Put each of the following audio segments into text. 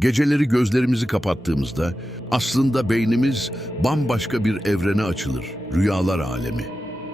Geceleri gözlerimizi kapattığımızda aslında beynimiz bambaşka bir evrene açılır, rüyalar alemi.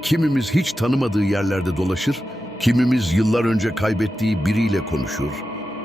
Kimimiz hiç tanımadığı yerlerde dolaşır, kimimiz yıllar önce kaybettiği biriyle konuşur,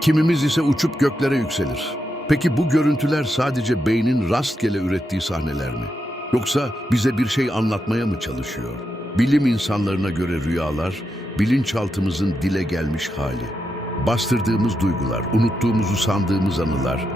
kimimiz ise uçup göklere yükselir. Peki bu görüntüler sadece beynin rastgele ürettiği sahneler mi? Yoksa bize bir şey anlatmaya mı çalışıyor? Bilim insanlarına göre rüyalar, bilinçaltımızın dile gelmiş hali. Bastırdığımız duygular, unuttuğumuzu sandığımız anılar,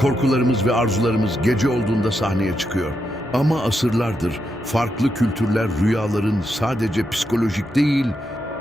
korkularımız ve arzularımız gece olduğunda sahneye çıkıyor. Ama asırlardır farklı kültürler rüyaların sadece psikolojik değil,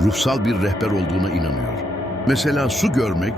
ruhsal bir rehber olduğuna inanıyor. Mesela su görmek,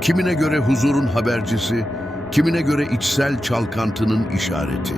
kimine göre huzurun habercisi, kimine göre içsel çalkantının işareti.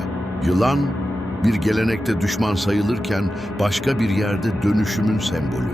Yılan, bir gelenekte düşman sayılırken başka bir yerde dönüşümün sembolü.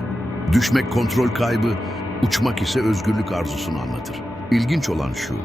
Düşmek kontrol kaybı, uçmak ise özgürlük arzusunu anlatır. İlginç olan şu,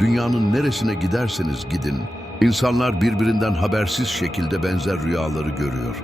dünyanın neresine giderseniz gidin, insanlar birbirinden habersiz şekilde benzer rüyaları görüyor.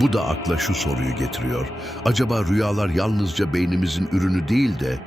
Bu da akla şu soruyu getiriyor. Acaba rüyalar yalnızca beynimizin ürünü değil de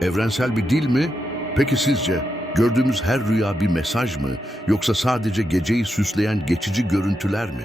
evrensel bir dil mi? Peki sizce gördüğümüz her rüya bir mesaj mı yoksa sadece geceyi süsleyen geçici görüntüler mi?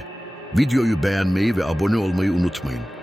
Videoyu beğenmeyi ve abone olmayı unutmayın.